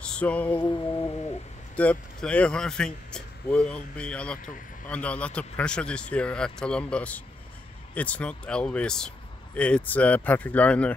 So the player who I think will be a lot of, under a lot of pressure this year at Columbus, it's not Elvis, it's uh, Patrik Laine.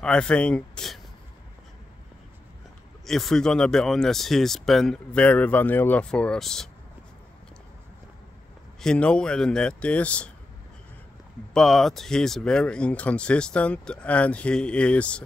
I think, if we're gonna be honest, he's been very vanilla for us. He know where the net is, but he's very inconsistent, and he is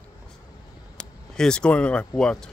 he's going like what?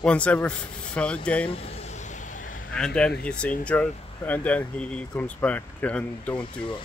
Once every third game? And then he's injured and then he comes back and don't do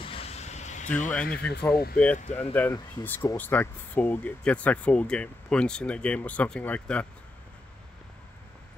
do anything for a bit and then he scores like four gets like four game points in a game or something like that.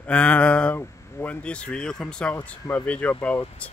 Uh, when this video comes out my video about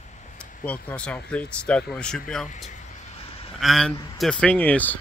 world class athletes that one should be out. And the thing is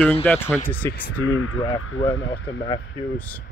during that 2016 draft when Auston Matthews,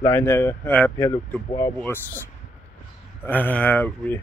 Laine, uh, Pierre-Luc Dubois was uh, re-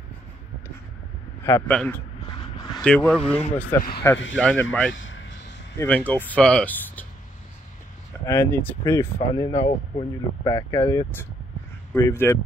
happened, there were rumors that Patrik Laine might even go first. And it's pretty funny now when you look back at it with the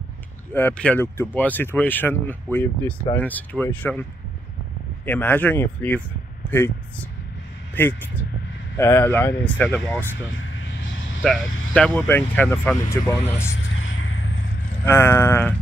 uh, Pierre-Luc Dubois situation, with this Laine situation. Imagine if Leaf picked, picked uh, Laine instead of Auston. That that would have been kind of funny to be honest. Uh,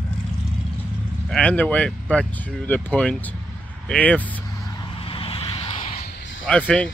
anyway, back to the point. If I think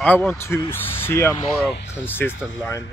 I want to see a more consistent line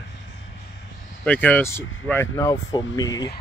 because right now for me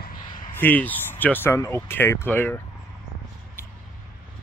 he's just an okay player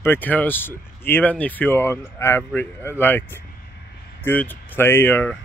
because even if you're an average, like good player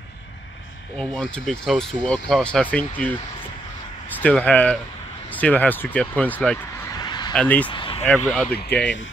or want to be close to world class, I think you still have still has to get points like at least every other game.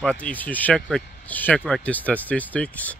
But if you check like check like the statistics,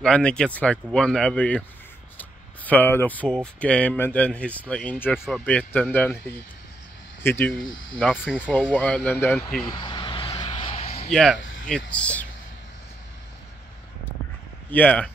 Laine gets like one every third or fourth game, and then he's like injured for a bit, and then he he do nothing for a while, and then he yeah it's yeah.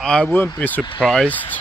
I wouldn't be surprised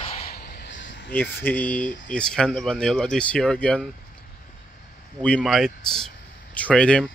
if he is kind of vanilla this year again. We might trade him.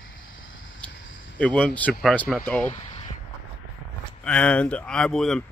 It wouldn't surprise me at all. And I wouldn't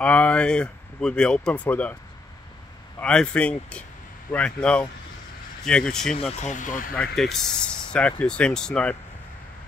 I would be open for that. I think right now Diego Chinakhov got like the exactly same snipe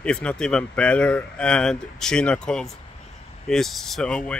if not even better. And Chinakhov is uh,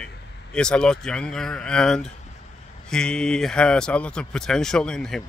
is a lot younger and he has a lot of potential in him,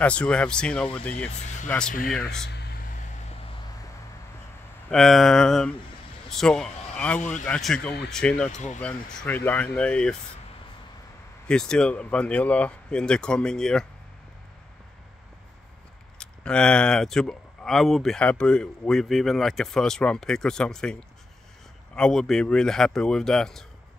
as we have seen over the last few years. Um, so I would actually go with Chinakhov and trade Laine if he's still vanilla in the coming year. Uh, to I would be happy with even like a first round pick or something. I would be really happy with that.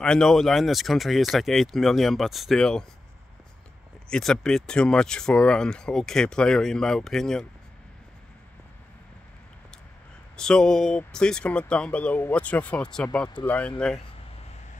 I know Laine's contract is like 8 million, but still, it's a bit too much for an okay player, in my opinion. So please comment down below what's your thoughts about the Laine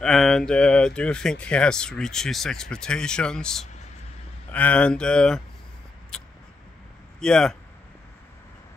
and uh, do you think he has reached his expectations and uh, yeah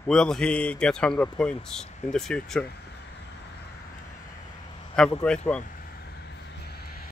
Will he get 100 points in the future? Have a great one.